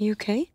You okay?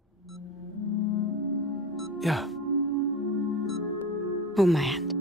Yeah. Oh, Hold my hand.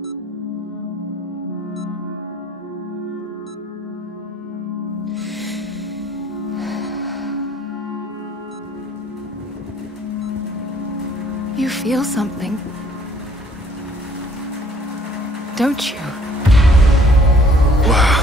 You feel something. Don't you? Wow.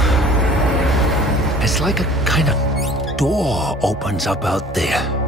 It's like a kind of door opens up out there.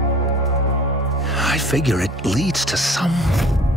I figure it leads to some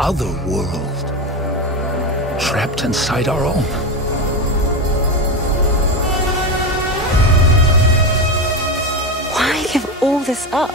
other world. Trapped inside our own. Why give all this up?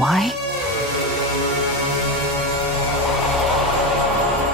Why?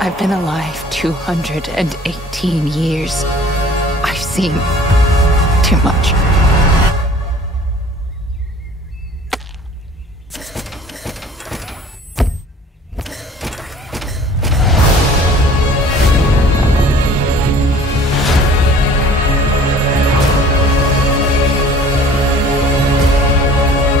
I've been alive 218 years. I've seen too much.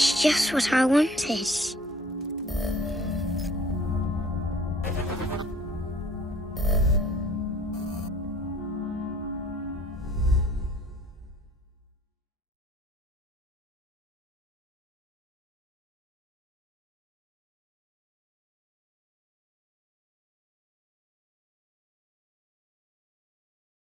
It's just what I wanted.